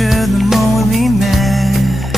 picture the more we met.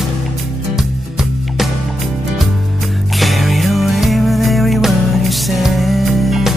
Carried away with every word you said.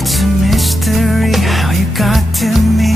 It's a mystery how you got to me.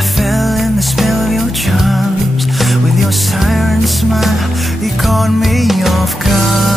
I fell in the spell of your charms. With your siren smile, you caught me off guard.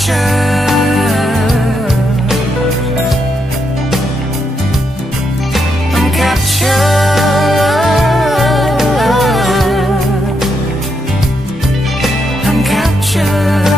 I'm captured. I'm captured.